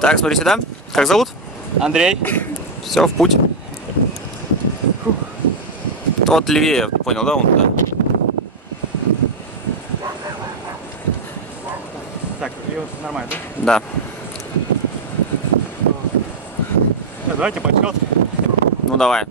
Так, смотри сюда. Как зовут? Андрей. Все, в путь. Тот левее, понял, да, он туда? Так, и нормально, да? Да. Сейчас, давайте подсчет. Ну давай.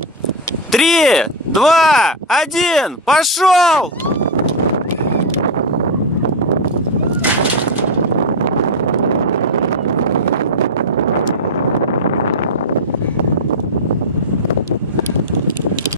Три, два, один, пошел!